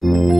Okay,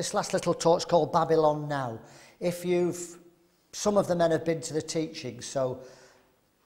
this last little talk's called Babylon Now. If you've, some of the men have been to the teachings, so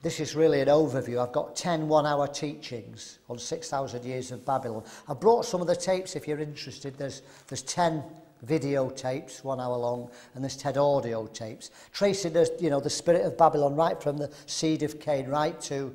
this is really an overview. I've got 10 one-hour teachings on 6,000 years of Babylon. I've brought some of the tapes if you're interested. There's, there's 10 video tapes, one hour long, and there's 10 audio tapes, tracing the, you know, the spirit of Babylon right from the seed of Cain right to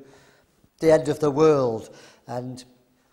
the end of the world. And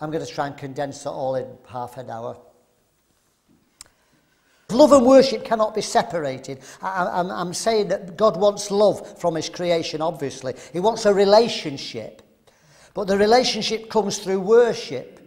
I'm going to try and condense it all in half an hour. Love and worship cannot be separated. I, I'm, I'm saying that God wants love from his creation, obviously. He wants a relationship. But the relationship comes through worship.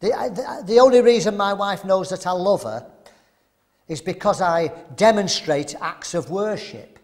The, the, the only reason my wife knows that I love her is because I demonstrate acts of worship.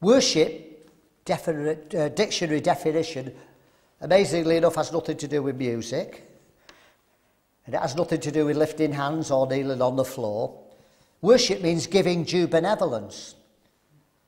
Worship, definite, uh, dictionary definition, amazingly enough, has nothing to do with music. And it has nothing to do with lifting hands or kneeling on the floor. Worship means giving due benevolence.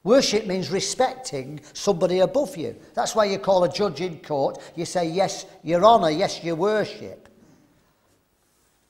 Worship means respecting somebody above you. That's why you call a judge in court. You say, yes, your honour, yes, your worship.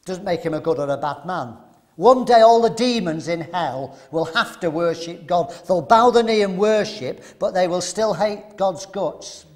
Doesn't make him a good or a bad man. One day all the demons in hell will have to worship God. They'll bow the knee and worship, but they will still hate God's guts.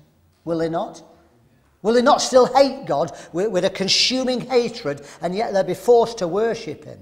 Will they not? Will they not still hate God with, with a consuming hatred and yet they'll be forced to worship Him?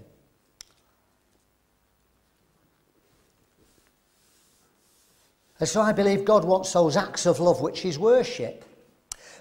And so I believe God wants those acts of love, which is worship.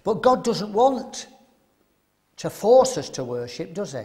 But God doesn't want to force us to worship, does He?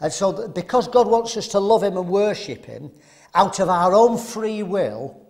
And so, because God wants us to love Him and worship Him out of our own free will,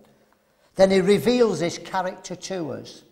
then He reveals His character to us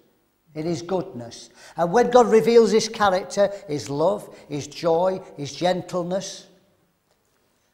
in his goodness. And when God reveals his character, his love, his joy, his gentleness,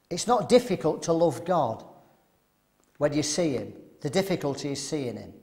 it's not difficult to love God when you see him. The difficulty is seeing him.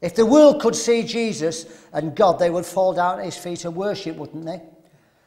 If the world could see Jesus and God, they would fall down at his feet and worship, wouldn't they?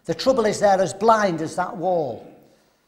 The trouble is they're as blind as that wall.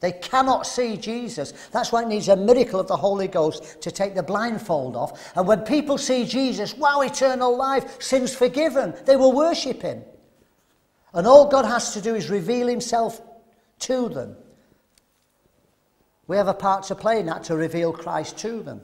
They cannot see Jesus. That's why it needs a miracle of the Holy Ghost to take the blindfold off. And when people see Jesus, wow, eternal life, sins forgiven, they will worship him. And all God has to do is reveal himself to them. We have a part to play in that to reveal Christ to them.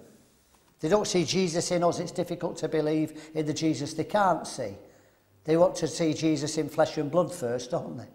They don't see Jesus in us, it's difficult to believe in the Jesus they can't see. They want to see Jesus in flesh and blood first, don't they?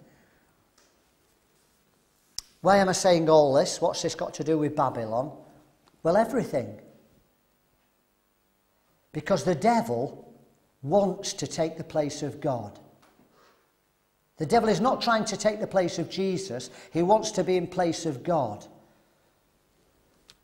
Why am I saying all this? What's this got to do with Babylon? Well, everything. Because the devil wants to take the place of God. The devil is not trying to take the place of Jesus, he wants to be in place of God.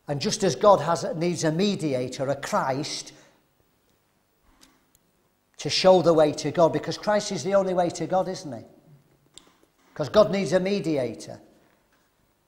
And just as God has, needs a mediator, a Christ, to show the way to God, because Christ is the only way to God, isn't he? Because God needs a mediator.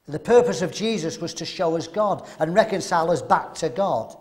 The purpose of Jesus was to show us God and reconcile us back to God.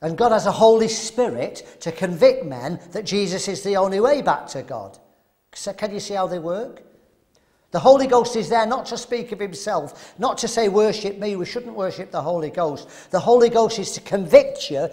And God has a Holy Spirit to convict men that Jesus is the only way back to God. So can you see how they work? The Holy Ghost is there not to speak of himself, not to say, worship me. We shouldn't worship the Holy Ghost. The Holy Ghost is to convict you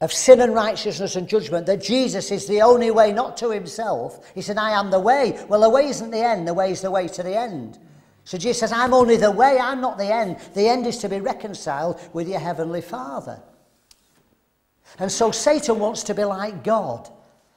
of sin and righteousness and judgment, that Jesus is the only way, not to himself. He said, I am the way. Well, the way isn't the end, the way is the way to the end. So Jesus says, I'm only the way, I'm not the end. The end is to be reconciled with your heavenly Father. And so Satan wants to be like God.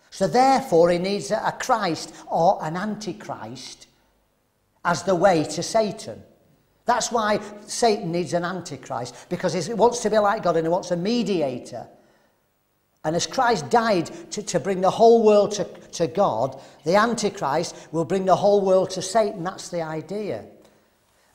So therefore he needs a Christ or an antichrist as the way to Satan. That's why Satan needs an antichrist, because he wants to be like God and he wants a mediator. And as Christ died to, to bring the whole world to, to God, the Antichrist will bring the whole world to Satan. That's the idea.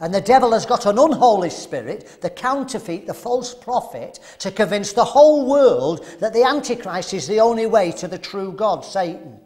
And the devil has got an unholy spirit, the counterfeit, the false prophet, to convince the whole world that the Antichrist is the only way to the true God, Satan.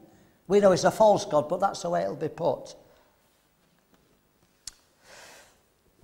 We know he's a false God, but that's the way it'll be put.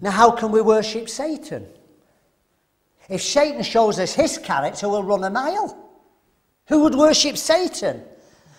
Now, how can we worship Satan? If Satan shows us his character, we'll run a mile. Who would worship Satan?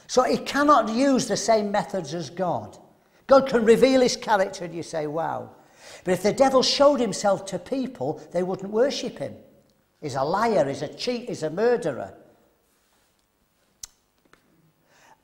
So he cannot use the same methods as God. God can reveal his character and you say, wow. But if the devil showed himself to people, they wouldn't worship him. He's a liar, he's a cheat, he's a murderer.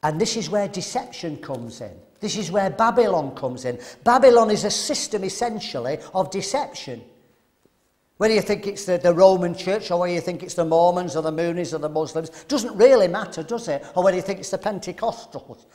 And this is where deception comes in. This is where Babylon comes in. Babylon is a system essentially of deception. Whether you think it's the, the Roman church or whether you think it's the Mormons or the Moonies or the Muslims, doesn't really matter, does it? Or whether you think it's the Pentecostals.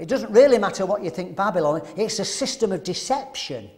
It doesn't really matter what you think Babylon, it's a system of deception.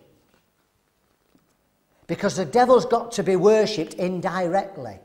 Because the devil's got to be worshipped indirectly.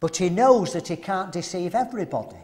But he knows that he can't deceive everybody.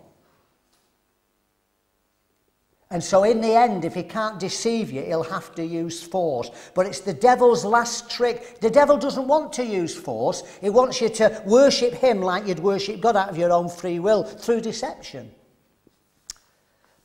And so, in the end, if he can't deceive you, he'll have to use force. But it's the devil's last trick. The devil doesn't want to use force, he wants you to worship him like you'd worship God out of your own free will through deception.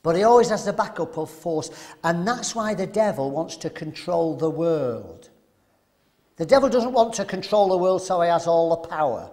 But he always has the backup of force. And that's why the devil wants to control the world. The devil doesn't want to control the world so he has all the power.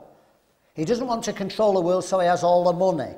He doesn't want to control the world so he has all the money.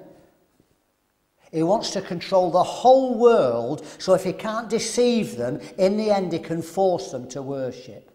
He wants to control the whole world, so if he can't deceive them, in the end he can force them to worship.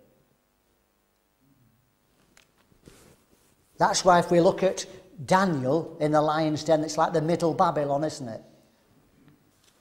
That's why if we look at Daniel in the lion's den, it's like the middle Babylon, isn't it?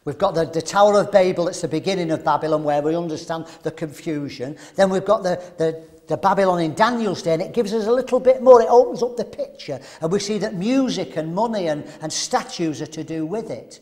We've got the, the Tower of Babel, it's the beginning of Babylon where we understand the confusion. Then we've got the, the, the Babylon in Daniel's day, and it gives us a little bit more. It opens up the picture, and we see that music and money and, and statues are to do with it.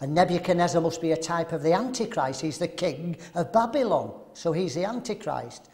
And Nebuchadnezzar must be a type of the Antichrist. He's the king of Babylon, so he's the Antichrist.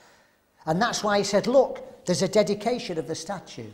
And that's why he said, Look, there's a dedication of the statue.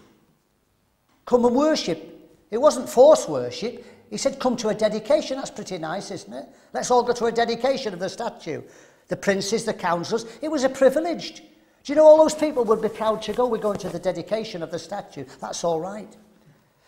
Come and worship. It wasn't forced worship. He said, Come to a dedication. That's pretty nice, isn't it? Let's all go to a dedication of the statue the princes, the councillors. It was a privilege. Do you know all those people would be proud to go? We're going to the dedication of the statue. That's all right.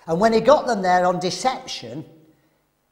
And when he got them there on deception,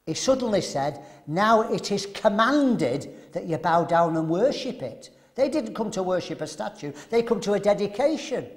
he suddenly said, Now it is commanded that you bow down and worship it. They didn't come to worship a statue, they come to a dedication.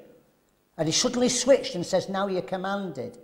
And he suddenly switched and says, Now you're commanded.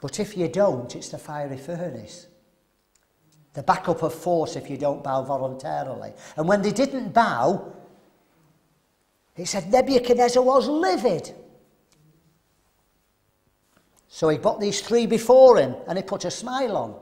But if you don't, it's the fiery furnace the backup of force if you don't bow voluntarily. And when they didn't bow, he said Nebuchadnezzar was livid. So he put these three before him and he put a smile on.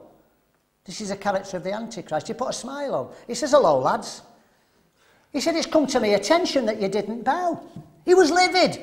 This is a character of the Antichrist. He put a smile on. He says, Hello, lads. He said, It's come to my attention that you didn't bow. He was livid.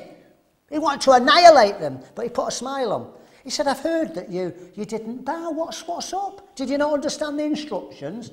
He wanted to annihilate them, but he put a smile on. He said, I've heard that you, you didn't bow. What's, what's up? Did you not understand the instructions?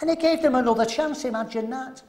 And he gave them another chance. Imagine that.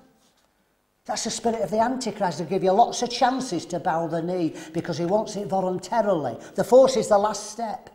That's the spirit of the Antichrist. He'll give you lots of chances to bow the knee because he wants it voluntarily. The force is the last step.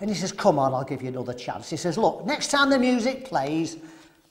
And he says, Come on, I'll give you another chance. He says, Look, next time the music plays,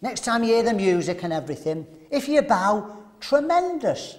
next time you hear the music and everything, if you bow, tremendous.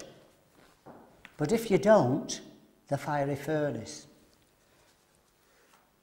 But if you don't, the fiery furnace.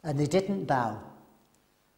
And they didn't bow.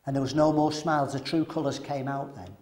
And there was no more smiles. The true colours came out then.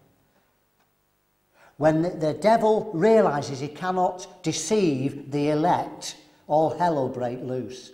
When the, devil realises he cannot deceive the elect, all hell will break loose.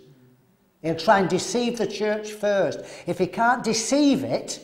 He'll try and deceive the church first. If he can't deceive it,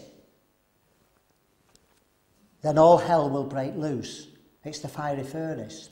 then all hell will break loose. It's the fiery furnace.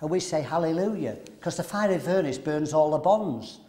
And we say hallelujah, because the fiery furnace burns all the bonds.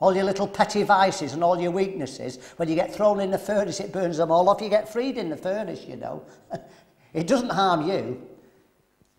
All your little petty vices and all your weaknesses, when you get thrown in the furnace, it burns them all off. You get freed in the furnace, you know. it doesn't harm you.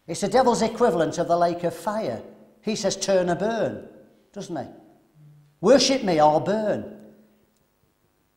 It's the devil's equivalent of the lake of fire. He says, turn or burn, doesn't he? Worship me or burn.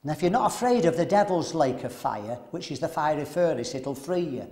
And if you're not afraid of the devil's lake of fire, which is the fiery furnace, it'll free you.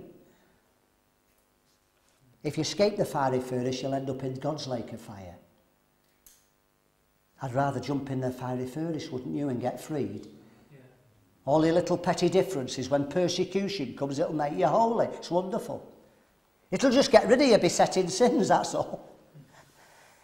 If you escape the fiery furnace, you'll end up in God's lake of fire. I'd rather jump in the fiery furnace, wouldn't you, and get freed? Yeah. All the little petty differences, when persecution comes, it'll make you holy. It's wonderful. It'll just get rid of your besetting sins, that's all.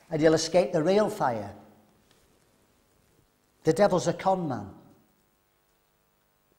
And you'll escape the real fire. The devil's a con man.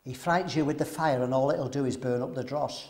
He frightens you with the fire, and all it'll do is burn up the dross.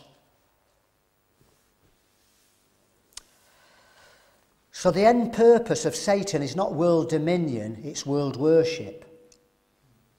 So, the end purpose of Satan is not world dominion, it's world worship.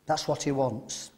That's what he wants.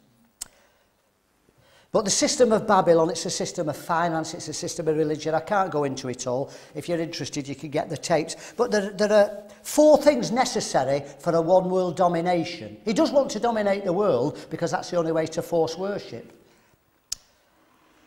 But the system of Babylon, it's a system of finance, it's a system of religion. I can't go into it all. If you're interested, you can get the tapes. But there, there are four things necessary for a one world domination. He does want to dominate the world because that's the only way to force worship.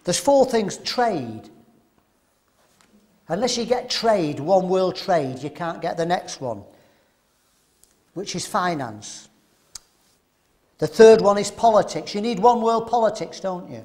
There's four things trade. Unless you get trade, one world trade, you can't get the next one, which is finance. The third one is politics. You need one world politics, don't you?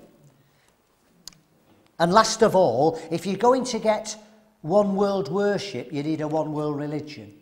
And last of all, if you're going to get one world worship, you need a one world religion.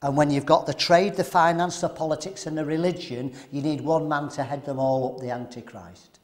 And when you've got the trade, the finance, the politics, and the religion, you need one man to head them all up the Antichrist.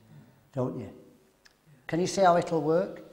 Don't you? Can you see how it'll work?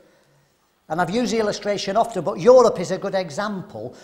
And I've used the illustration often, but Europe is a good example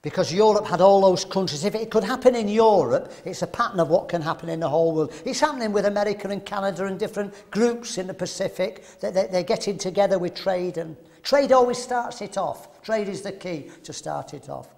because Europe had all those countries. If it could happen in Europe, it's a pattern of what can happen in the whole world. It's happening with America and Canada and different groups in the Pacific. They, they're getting together with trade, and trade always starts it off. Trade is the key to start it off.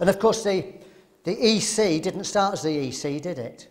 And of course, the, the EC didn't start as the EC, did it?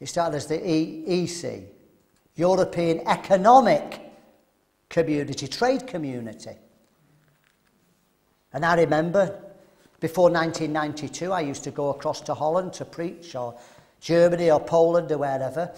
It started as the e, EC, European Economic Community, Trade Community. And I remember before 1992, I used to go across to Holland to preach, or Germany, or Poland, or wherever.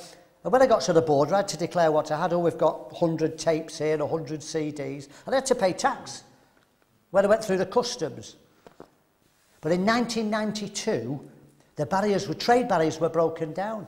And when I got to the border, I had to declare what I had. Oh, we've got 100 tapes here, and 100 CDs. And I had to pay tax when I went through the customs. But in 1992, the barriers were, trade barriers were broken down.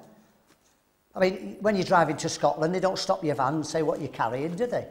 I mean, when you're driving to Scotland, they don't stop your van and say what you're carrying, do they?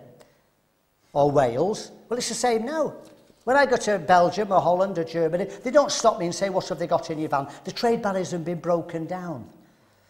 Or Wales. Well, it's the same now. When I go to Belgium or Holland or Germany, they don't stop me and say, what have they got in your van? The trade barriers have been broken down.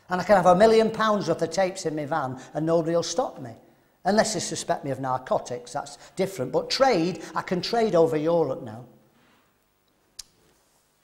And I can have a million pounds worth of tapes in my van and nobody will stop me. Unless they suspect me of narcotics, that's different. But trade, I can trade over Europe now.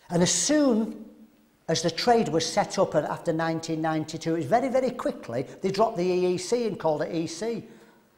And as soon as the trade was set up after 1992, it was very, very quickly, they dropped the EEC and called it EC.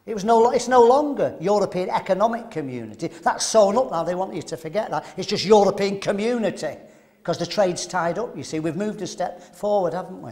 It was no, it's no longer European Economic Community. That's sewn up now. They want you to forget that. It's just European Community because the trade's tied up, you see. We've moved a step forward, haven't we?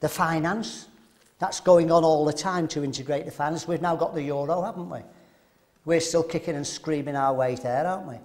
The finance, that's going on all the time to integrate the finance. We've now got the euro, haven't we? We're still kicking and screaming our way there, aren't we?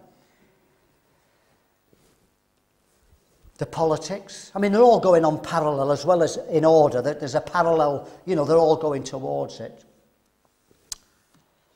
the politics. I mean, they're all going on parallel as well as in order. There's a parallel, you know, they're all going towards it.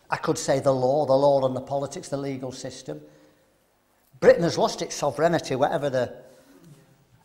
I could say the law, the law and the politics, the legal system. Britain has lost its sovereignty, whatever the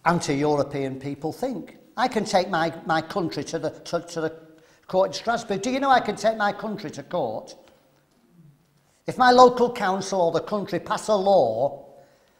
anti-European people think. I can take my, my country to the, to, to the court in Strasbourg. Do you know I can take my country to court? If my local council or the country pass a law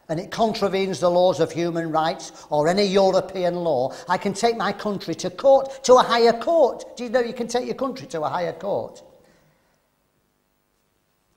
and it contravenes the laws of human rights or any European law, I can take my country to court, to a higher court. Do you know you can take your country to a higher court?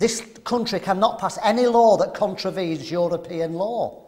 This country cannot pass any law that contravenes European law.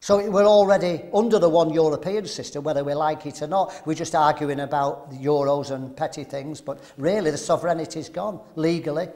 So we're already under the one European system, whether we like it or not. We're just arguing about euros and petty things, but really the sovereignty's gone, legally,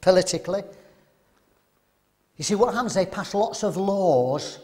politically. You see, what happens, they pass lots of laws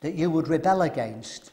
that you would rebel against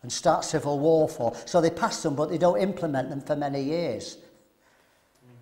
and start civil war for. So they pass them, but they don't implement them for many years.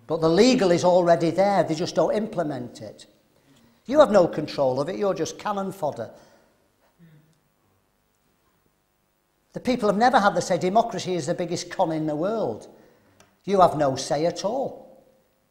But the legal is already there, they just don't implement it. You have no control of it, you're just cannon fodder. The people have never had the say democracy is the biggest con in the world. You have no say at all.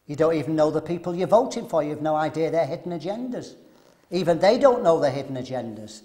You don't even know the people you're voting for. You have no idea their hidden agendas. Even they don't know their hidden agendas.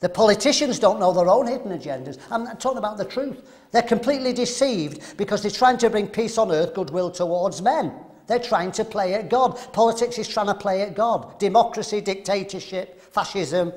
The politicians don't know their own hidden agendas. I'm not talking about the truth. They're completely deceived because they're trying to bring peace on earth, goodwill towards men. They're trying to play at God. Politics is trying to play at God. Democracy, dictatorship, fascism,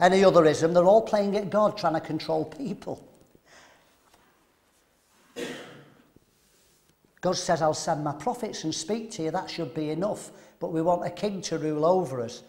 any other ism, they're all playing at God, trying to control people. God says, I'll send my prophets and speak to you. That should be enough. But we want a king to rule over us.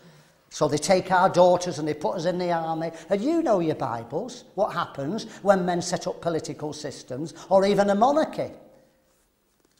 So they take our daughters and they put us in the army. And you know your Bibles, what happens when men set up political systems or even a monarchy.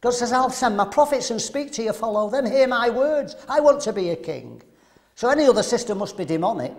God says, I'll send my prophets and speak to you, follow them, hear my words. I want to be a king. So any other system must be demonic.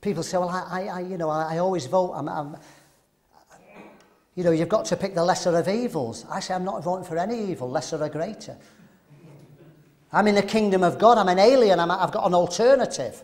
People say, well, I, I, you know, I, I always vote. I'm, I'm, you know, you've got to pick the lesser of evils. I say, I'm not voting for any evil, lesser or greater. I'm in the kingdom of God. I'm an alien. I'm, I've got an alternative.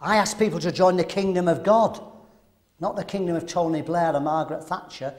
I ask people to join the kingdom of God, not the kingdom of Tony Blair or Margaret Thatcher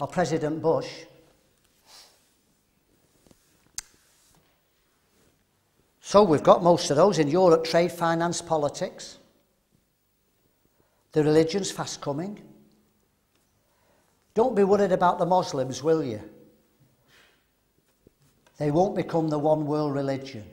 or President Bush. So we've got most of those in Europe trade, finance, politics. The religion's fast coming. Don't be worried about the Muslims, will you? They won't become the one world religion.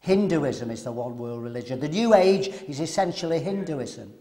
Hinduism is the one world religion. The New Age is essentially Hinduism.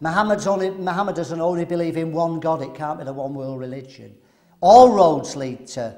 Muhammad's only, Muhammad doesn't only believe in one God, it can't be the one world religion. All roads lead to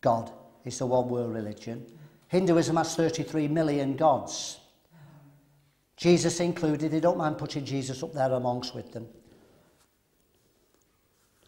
God, it's the one world religion. Hinduism has 33 million gods. Jesus included, they don't mind putting Jesus up there amongst with them.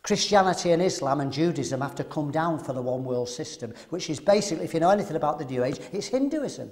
Christianity and Islam and Judaism have to come down for the one world system, which is basically, if you know anything about the New Age, it's Hinduism.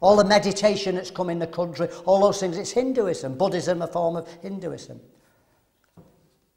All the meditation that's come in the country, all those things, it's Hinduism. Buddhism, a form of Hinduism.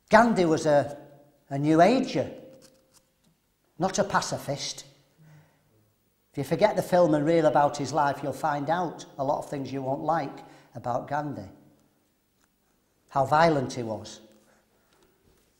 Gandhi was a, a New Ager, not a pacifist. If you forget the film and read about his life, you'll find out a lot of things you won't like about Gandhi. How violent he was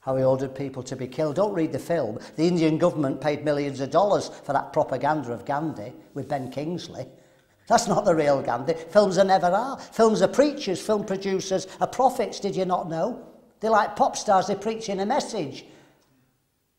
how he ordered people to be killed. Don't read the film. The Indian government paid millions of dollars for that propaganda of Gandhi with Ben Kingsley. That's not the real Gandhi. Films are never are. Films are preachers, film producers are prophets, did you not know? They're like pop stars, they're preaching a message.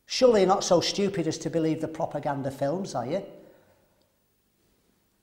Surely you're not so stupid as to believe the propaganda films, are you?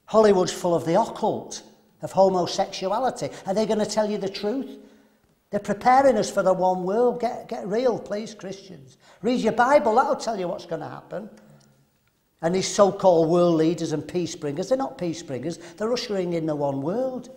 Hollywood's full of the occult, of homosexuality. Are they going to tell you the truth? They're preparing us for the one world. Get, get real, please, Christians. Read your Bible, that'll tell you what's going to happen. And these so called world leaders and peace bringers, they're not peace bringers, they're ushering in the one world.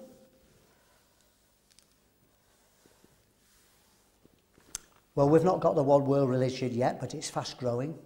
Well, we've not got the one world religion yet, but it's fast growing.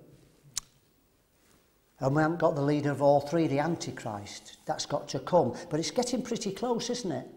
And we haven't got the leader of all three, the Antichrist. That's got to come. But it's getting pretty close, isn't it?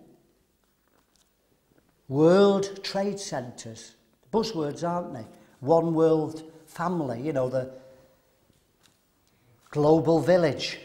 World Trade Centres. Buzzwords, aren't they? One world family, you know, the global village.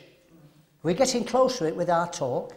We're getting closer to it with our talk.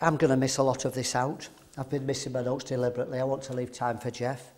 I'm going to miss a lot of this out. I've been missing my notes deliberately. I want to leave time for Jeff.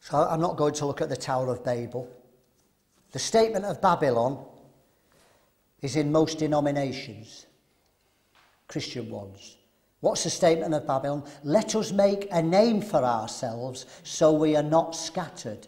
So I'm not going to look at the Tower of Babel. The statement of Babylon is in most denominations, Christian ones. What's the statement of Babylon? Let us make a name for ourselves so we are not scattered.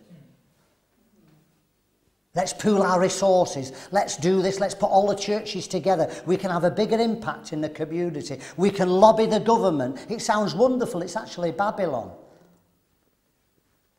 Let's pool our resources. Let's do this. Let's put all the churches together. We can have a bigger impact in the community. We can lobby the government. It sounds wonderful. It's actually Babylon.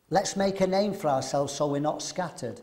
Let's make a name for ourselves so we're not scattered.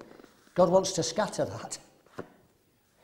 God wants to scatter that.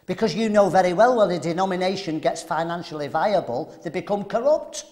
Because you know very well when a denomination gets financially viable, they become corrupt.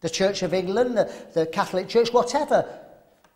The Church of England, the, the Catholic Church, whatever.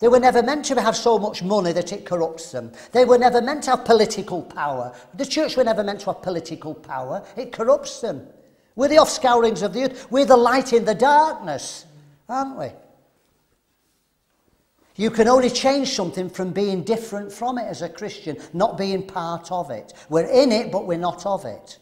They were never meant to have so much money that it corrupts them. They were never meant to have political power. The church were never meant to have political power. It corrupts them. We're the offscourings of the earth. We're the light in the darkness, aren't we? You can only change something from being different from it as a Christian, not being part of it. We're in it, but we're not of it.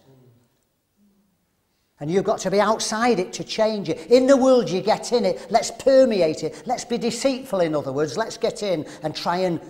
And you've got to be outside it to change it. In the world, you get in it. Let's permeate it. Let's be deceitful, in other words. Let's get in and try and.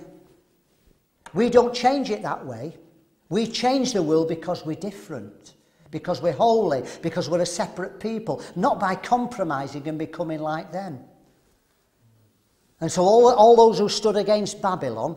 We don't change it that way. We change the world because we're different, because we're holy, because we're a separate people, not by compromising and becoming like them. And so all, all those who stood against Babylon,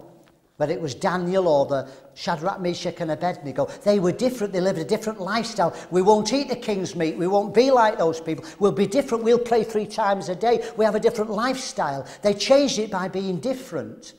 whether it was Daniel or the Shadrach, Meshach and Abednego, they were different. They lived a different lifestyle. We won't eat the king's meat. We won't be like those people. We'll be different. We'll pray three times a day. We have a different lifestyle. They changed it by being different.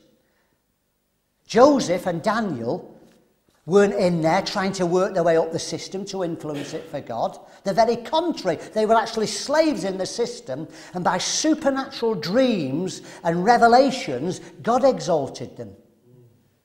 Joseph and Daniel weren't in there trying to work their way up the system to influence it for God. The very contrary, they were actually slaves in the system, and by supernatural dreams and revelations, God exalted them.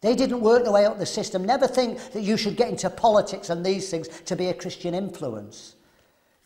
They didn't work their way up the system. Never think that you should get into politics and these things to be a Christian influence.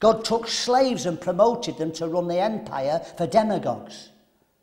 God took slaves and promoted them to run the empire for demagogues.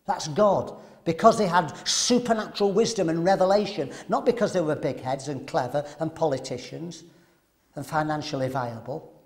That's God because they had supernatural wisdom and revelation, not because they were big heads and clever and politicians and financially viable.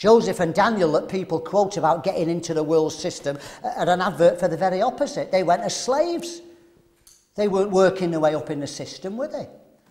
Joseph and Daniel, that people quote about getting into the world system, uh, are an advert for the very opposite. They went as slaves. They weren't working their way up in the system, were they?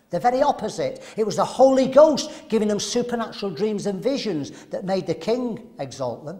The very opposite. It was the Holy Ghost giving them supernatural dreams and visions that made the king exalt them.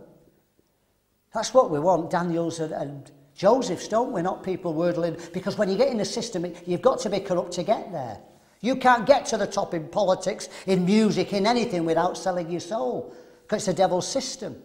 That's what we want, Daniel's and, and Joseph's, don't we? Not people wordling. Because when you get in the system, you've got to be corrupt to get there. You can't get to the top in politics, in music, in anything without selling your soul. Because it's the devil's system.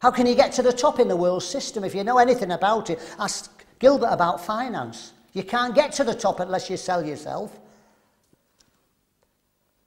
How can you get to the top in the world system if you know anything about it? Ask Gilbert about finance. You can't get to the top unless you sell yourself.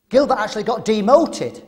Gilbert actually got demoted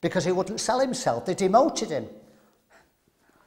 because he wouldn't sell himself. They demoted him.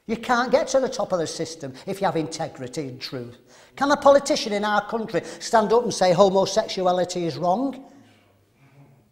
You can't get to the top of the system if you have integrity and truth. Can a politician in our country stand up and say homosexuality is wrong?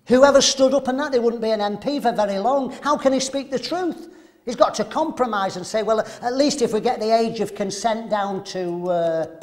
Whoever stood up and that, they wouldn't be an MP for very long. How can he speak the truth? He's got to compromise and say, well, at least if we get the age of consent down to... Uh...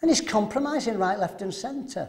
And he's compromising right, left and centre.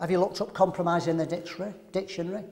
Have you looked up compromise in the dictionary? dictionary?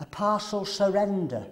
A partial surrender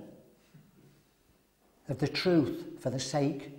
of the truth for the sake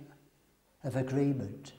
of agreement.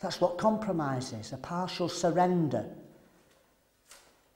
That's what compromise is, a partial surrender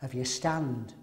of your stand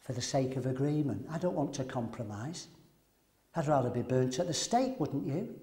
for the sake of agreement. I don't want to compromise. I'd rather be burnt at the stake, wouldn't you,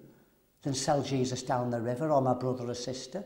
than sell Jesus down the river or my brother or sister.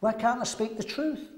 Why can't I speak the truth?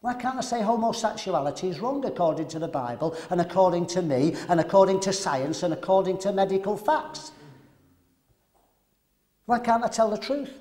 Why can't I say homosexuality is wrong according to the Bible and according to me and according to science and according to medical facts? Why can't I tell the truth?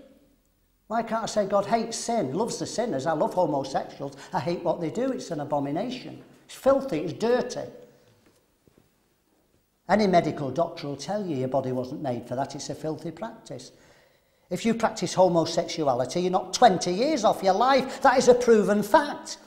Why can't I say God hates sin, loves the sinners? I love homosexuals. I hate what they do. It's an abomination. It's filthy. It's dirty. Any medical doctor will tell you your body wasn't made for that. It's a filthy practice. If you practice homosexuality, you're not 20 years off your life. That is a proven fact.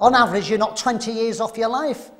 On average, you're not 20 years off your life.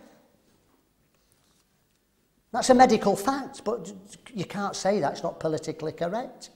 That's a medical fact, but you can't say that. It's not politically correct.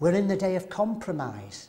We're in the day of compromise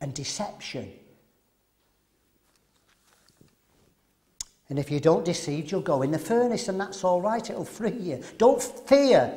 and deception. And if you don't deceive, you'll go in the furnace, and that's all right. It'll free you. Don't fear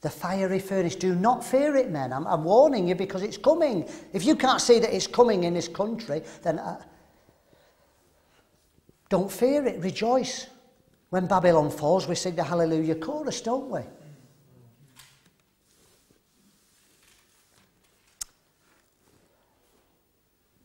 the fiery furnace. Do not fear it, men. I'm, I'm warning you because it's coming. If you can't see that it's coming in this country, then uh, don't fear it, rejoice. When Babylon falls, we sing the Hallelujah chorus, don't we?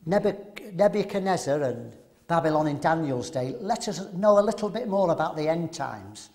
Nebuchadnezzar and Babylon in Daniel's day let us know a little bit more about the end times.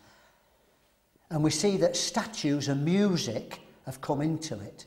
And we see that statues and music have come into it.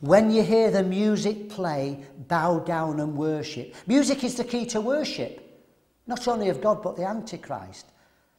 When you hear the music play, bow down and worship. Music is the key to worship not only of God but the Antichrist.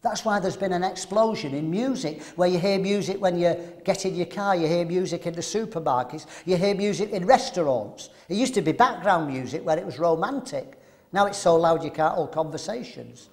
That's why there's been an explosion in music, where you hear music when you get in your car, you hear music in the supermarkets, you hear music in restaurants. It used to be background music where it was romantic. Now it's so loud you can't hold conversations.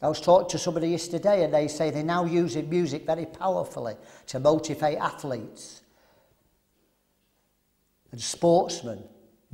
I was talking to somebody yesterday and they say they're now using music very powerfully to motivate athletes and sportsmen.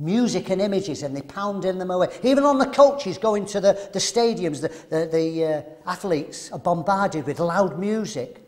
Music and images and they're pounding them away. Even on the coaches going to the, the stadiums, the, the, the uh, athletes are bombarded with loud music.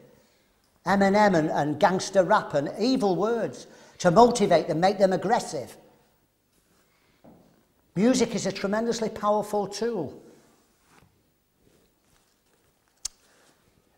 Eminem and, and gangster rap and evil words to motivate them, make them aggressive. Music is a tremendously powerful tool.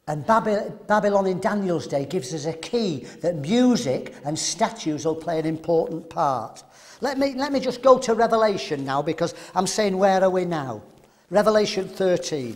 And Babylon in Daniel's day gives us a key that music and statues will play an important part. Let me, let me just go to Revelation now because I'm saying, where are we now? Revelation 13.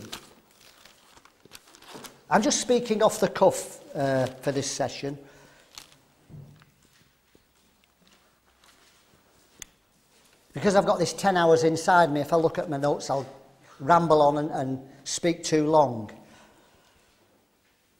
I'm just speaking off the cuff uh, for this session. Because I've got this 10 hours inside me, if I look at my notes, I'll ramble on and, and speak too long.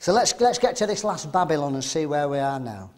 So let's, let's get to this last Babylon and see where we are now.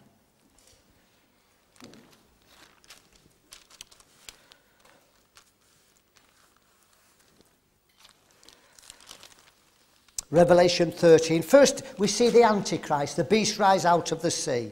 Revelation 13. First, we see the Antichrist, the beast rise out of the sea.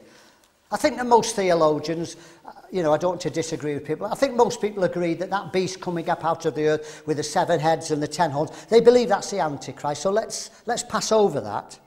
I think that most theologians, uh, you know, I don't want to disagree with people, I think most people agree that that beast coming up out of the earth with the seven heads and the ten horns, they believe that's the Antichrist. So let's, let's pass over that.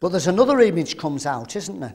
But there's another image comes out, isn't there?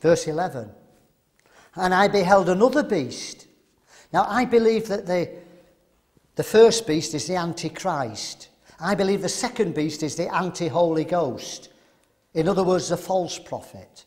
Verse 11. And I beheld another beast. Now, I believe that the, the first beast is the Antichrist. I believe the second beast is the anti Holy Ghost. In other words, the false prophet.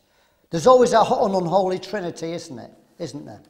There's always an unholy trinity, isn't it? Isn't there?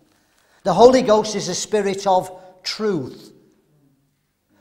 The Holy Ghost is a spirit of truth.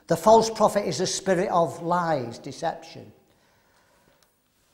The false prophet is a spirit of lies, deception.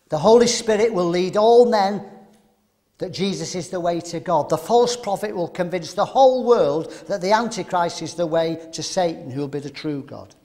The Holy Spirit will lead all men that Jesus is the way to God. The false prophet will convince the whole world that the Antichrist is the way to Satan, who will be the true God.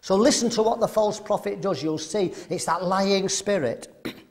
So listen to what the false prophet does. You'll see it's that lying spirit.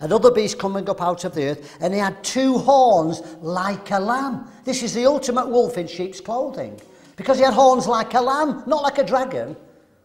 Another beast coming up out of the earth, and he had two horns like a lamb. This is the ultimate wolf in sheep's clothing. Because he had horns like a lamb, not like a dragon.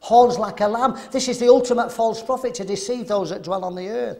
Horns like a lamb. This is the ultimate false prophet to deceive those that dwell on the earth.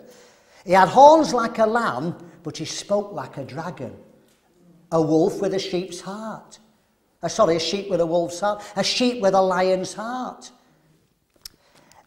He had horns like a lamb, but he spoke like a dragon. A wolf with a sheep's heart. Uh, sorry, a sheep with a wolf's heart. A sheep with a lion's heart.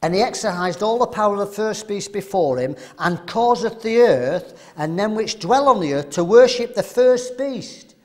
And he exercised all the power of the first beast before him, and causeth the earth, and them which dwell on the earth, to worship the first beast,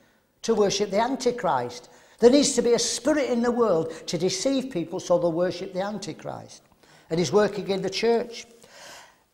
to worship the Antichrist. There needs to be a spirit in the world to deceive people so they'll worship the Antichrist. And he's working in the church.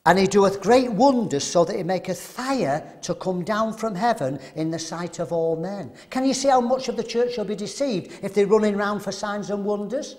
And he doeth great wonders so that he maketh fire to come down from heaven in the sight of all men. Can you see how much of the church will be deceived if they're running round for signs and wonders?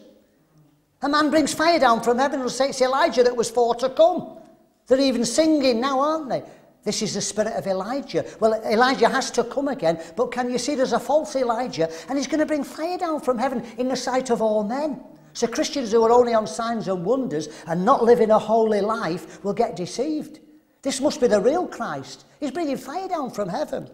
A man brings fire down from heaven and say it's Elijah that was for to come. They're even singing now, aren't they? This is the spirit of Elijah. Well, Elijah has to come again, but can you see there's a false Elijah and he's going to bring fire down from heaven in the sight of all men. So Christians who are only on signs and wonders and not living a holy life will get deceived. This must be the real Christ. He's bringing fire down from heaven.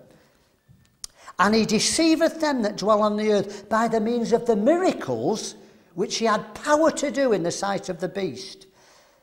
And he deceiveth them that dwell on the earth by the means of the miracles which he had power to do in the sight of the beast,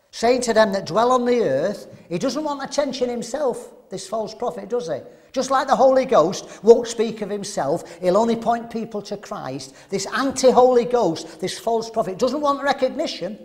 saying to them that dwell on the earth, he doesn't want attention himself, this false prophet, does he? Just like the Holy Ghost won't speak of himself, he'll only point people to Christ. This anti Holy Ghost, this false prophet, doesn't want recognition.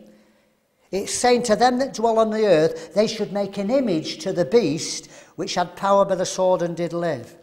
It's saying to them that dwell on the earth, they should make an image to the beast which had power by the sword and did live.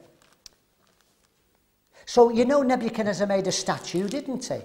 So, you know, Nebuchadnezzar made a statue, didn't he?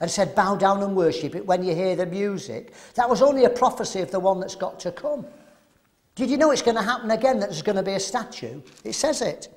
And said, Bow down and worship it when you hear the music. That was only a prophecy of the one that's got to come. Did you know it's going to happen again that there's going to be a statue? It says it.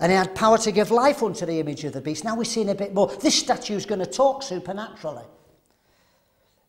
And he had power to give life unto the image of the beast. Now we're seeing a bit more. This statue is going to talk supernaturally.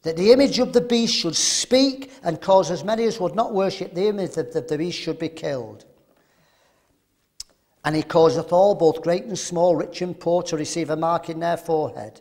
That the image of the beast should speak and cause as many as would not worship the image of the beast should be killed. And he causeth all, both great and small, rich and poor, to receive a mark in their forehead.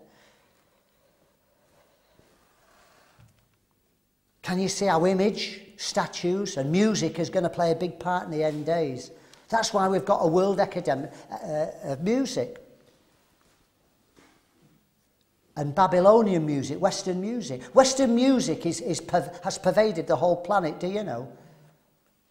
Can you see how image, statues, and music is going to play a big part in the end days? That's why we've got a world academic uh, uh of music. And Babylonian music, Western music. Western music is, is, has pervaded the whole planet, do you know?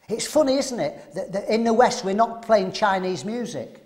It's funny, isn't it, that, that in the West we're not playing Chinese music.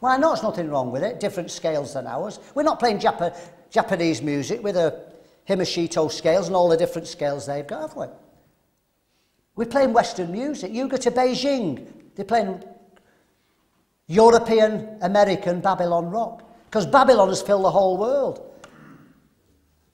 Well, I know there's nothing wrong with it, different scales than ours. We're not playing Jap Japanese music with a Himashito scales and all the different scales they've got, have we? We're playing Western music. You go to Beijing, they're playing European, American Babylon rock. Because Babylon has filled the whole world.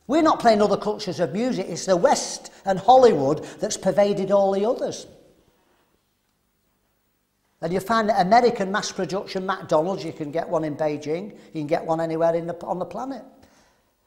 We're not playing other cultures of music. It's the West and Hollywood that's pervaded all the others. And you find that American mass production McDonald's, you can get one in Beijing, you can get one anywhere in the, on the planet.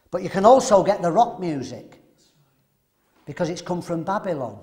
But you can also get the rock music because it's come from Babylon.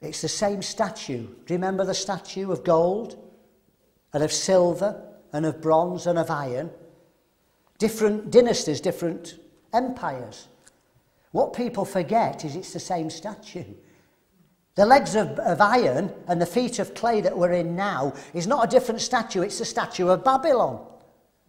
It's the same statue. Do you remember the statue of gold and of silver and of bronze and of iron? Different dynasties, different empires. What people forget is it's the same statue. The legs of, of iron and the feet of clay that we're in now is not a different statue, it's the statue of Babylon.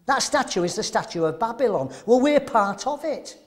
That statue is the statue of Babylon. Well, we're part of it.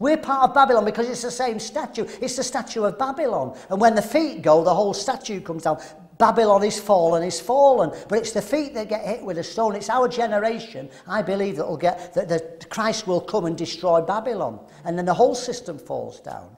We're part of Babylon because it's the same statue. It's the statue of Babylon. And when the feet go, the whole statue comes down. Babylon is fallen, is fallen. But it's the feet that get hit with a stone. It's our generation, I believe, that will get that the Christ will come and destroy Babylon. And then the whole system falls down.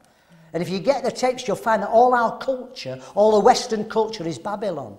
And if you get the text, you'll find that all our culture, all the Western culture is Babylon.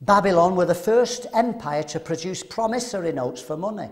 Babylon were the first empire to produce promissory notes for money.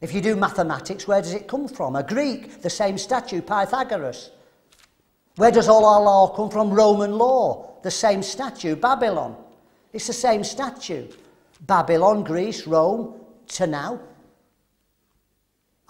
If you do mathematics, where does it come from? A Greek, the same statue, Pythagoras. Where does all our law come from? Roman law, the same statue, Babylon. It's the same statue. Babylon, Greece, Rome, to now.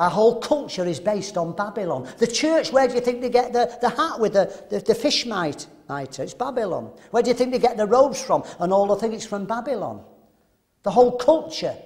Our whole culture is based on Babylon. The church, where do you think they get the, the hat with the, the, the fish mite, mitre? It's Babylon. Where do you think they get the robes from? And all the things it's from Babylon. The whole culture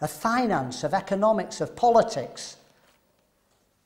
of finance, of economics, of politics.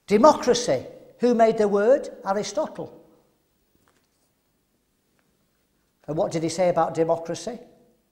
Democracy. Who made the word? Aristotle. And what did he say about democracy?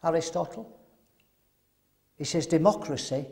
Aristotle. He says democracy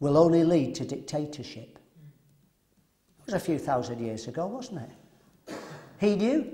will only lead to dictatorship. It was a few thousand years ago, wasn't it? He knew.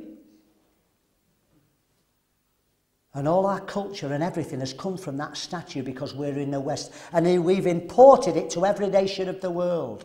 And all our culture and everything has come from that statue because we're in the West. And we've imported it to every nation of the world.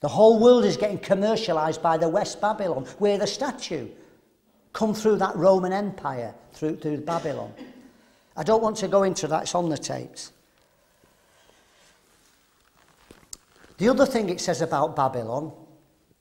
The whole world is getting commercialized by the West Babylon. We're the statue. Come through that Roman Empire, through, through Babylon. I don't want to go into that, it's on the tapes. The other thing it says about Babylon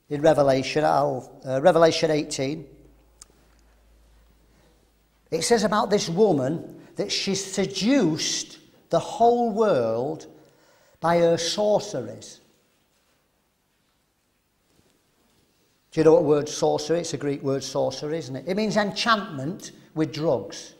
in Revelation, uh, Revelation 18, it says about this woman that she seduced the whole world by her sorceries. Do you know what word sorcery? It's a Greek word sorcery, isn't it? It means enchantment with drugs.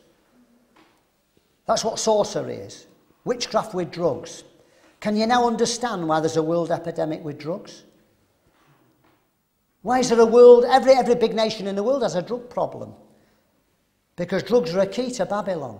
That's what sorcery is. Witchcraft with drugs. Can you now understand why there's a world epidemic with drugs? Why is there a world, every, every big nation in the world has a drug problem? Because drugs are a key to Babylon.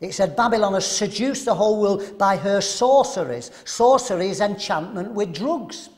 It said Babylon has seduced the whole world by her sorceries. Sorcery is enchantment with drugs.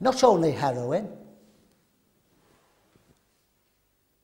Not only heroin,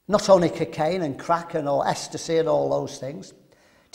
not only cocaine and crack and all ecstasy and all those things,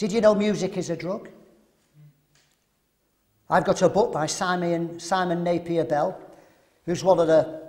Did you know music is a drug? I've got a book by Simon, Simon Napier Bell, who's one of the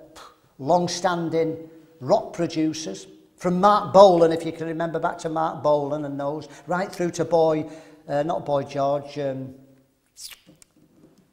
long-standing rock producers, from Marc Bolan, if you can remember back to Marc Bolan and those, right through to Boy, uh, not Boy George, um,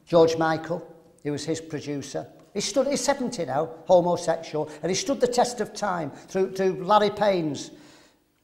George Michael, he was his producer. He stood, he's 70 now, homosexual, and he stood the test of time through to Larry Parnes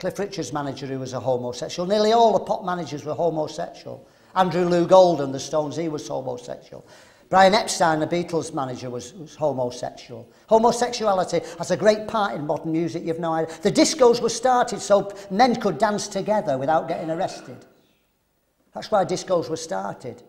Cliff Richard's manager who was a homosexual. Nearly all the pop managers were homosexual. Andrew Loog Oldham, the Stones, he was homosexual. Brian Epstein, the Beatles manager, was, was homosexual. Homosexuality has a great part in modern music, you've no idea. The discos were started so men could dance together without getting arrested. That's why discos were started.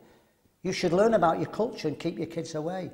You should learn about your culture and keep your kids away.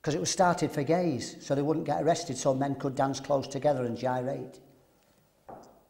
Because it was started for gays, so they wouldn't get arrested, so men could dance close together and gyrate.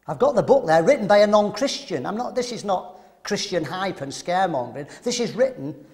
I've got the book there, written by a non-Christian. I'm not, this is not Christian hype and scaremongering. This is written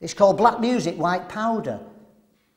It's called Black Music, White Powder.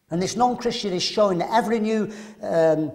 And this non-Christian is showing that every new um,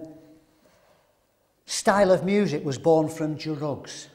style of music was born from drugs.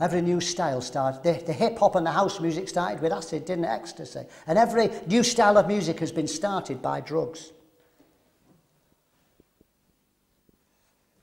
Every new style started, the, the hip-hop and the house music started with acid, didn't it? Ecstasy. And every new style of music has been started by drugs.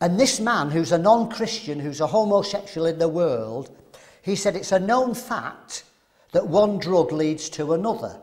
And this man, who's a non-Christian, who's a homosexual in the world, he said it's a known fact that one drug leads to another.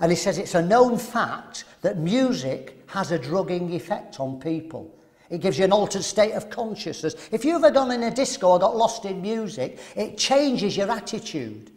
And he says it's a known fact that music has a drugging effect on people. It gives you an altered state of consciousness. If you've ever gone in a disco or got lost in music, it changes your attitude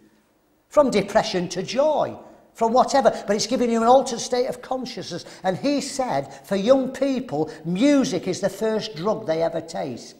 from depression to joy, from whatever, but it's giving you an altered state of consciousness. And he said, for young people, music is the first drug they ever taste.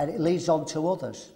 And it leads on to others.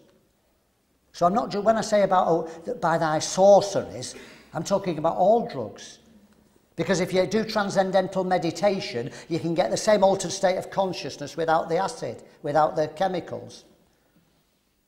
So I'm not, when I say about, oh, that by thy sorceries, I'm talking about all drugs. Because if you do transcendental meditation, you can get the same altered state of consciousness without the acid, without the chemicals.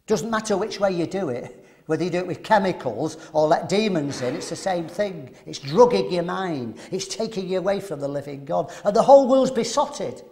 Doesn't matter which way you do it, whether you do it with chemicals or let demons in, it's the same thing. It's drugging your mind. It's taking you away from the living God. And the whole world's besotted.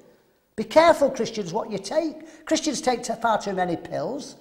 Be careful, Christians, what you take. Christians take far too many pills,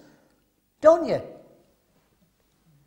don't you?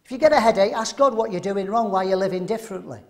If you get a headache, ask God what you're doing wrong, why you're living differently.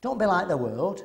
Don't be like the world.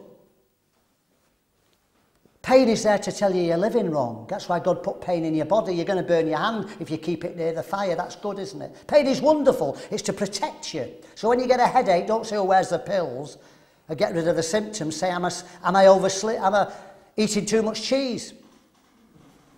Pain is there to tell you you're living wrong. That's why God put pain in your body. You're going to burn your hand if you keep it near the fire. That's good, isn't it? Pain is wonderful. It's to protect you. So when you get a headache, don't say, oh, where's the pills? Or get rid of the symptoms. Say, am I, am I oversleep? Am I eating too much cheese?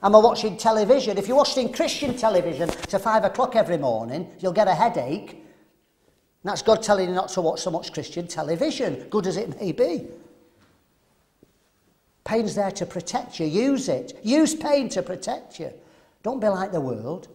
Am I watching television? If you're watching Christian television to five o'clock every morning, you'll get a headache. That's God telling you not to watch so much Christian television, good as it may be. Pain's there to protect you. Use it. Use pain to protect you. Don't be like the world.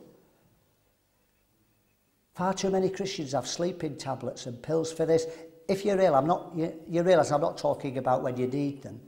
Far too many Christians have sleeping tablets and pills for this. If you're ill, I'm not, you, you realise I'm not talking about when you need them.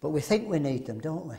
But we think we need them, don't we?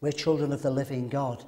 We're children of the living God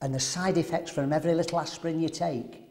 and the side effects from every little aspirin you take.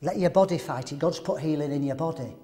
Let your body fight it. God's put healing in your body.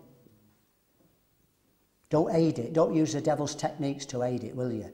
Don't aid it. Don't use the devil's techniques to aid it, will you?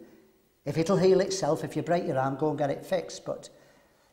If it'll heal itself, if you break your arm, go and get it fixed. But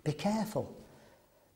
be careful.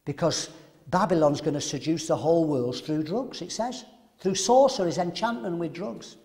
Because Babylon's going to seduce the whole world through drugs, it says. Through sorceries, enchantment with drugs.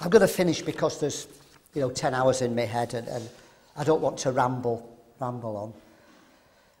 I'm going to finish because there's, you know, 10 hours in my head and, and I don't want to ramble, ramble on.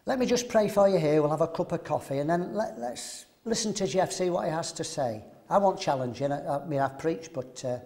Let me just pray for you here. We'll have a cup of coffee and then let, let's listen to Jeff, see what he has to say. I won't challenge you. I, I mean, I've preached, but uh,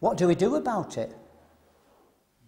what do we do about it?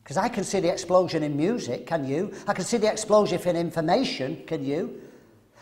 Because I can see the explosion in music, can you? I can see the explosion in information, can you?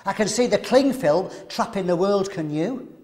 I can see the cling film trapping the world, can you?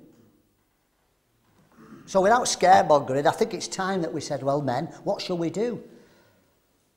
So without scaremongering, I think it's time that we said, well, men, what shall we do?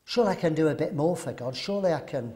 Surely I can do a bit more for God. Surely I can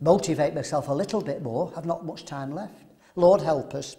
motivate myself a little bit more. I've not much time left. Lord, help us.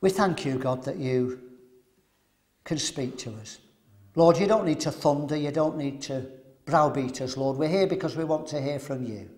We thank you, God, that you can speak to us. Lord, you don't need to thunder. You don't need to browbeat us, Lord. We're here because we want to hear from you.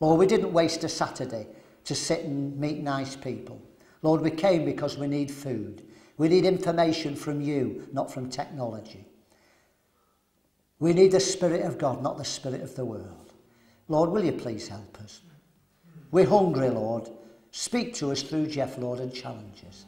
Lord, we didn't waste a Saturday to sit and meet nice people. Lord, we came because we need food. We need information from you, not from technology. We need the Spirit of God, not the Spirit of the world. Lord, will you please help us? We're hungry, Lord. Speak to us through Jeff, Lord, and challenge us.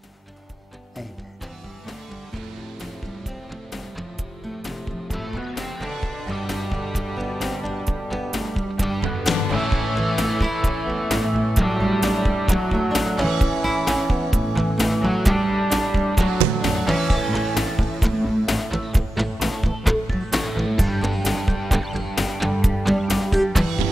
Amen.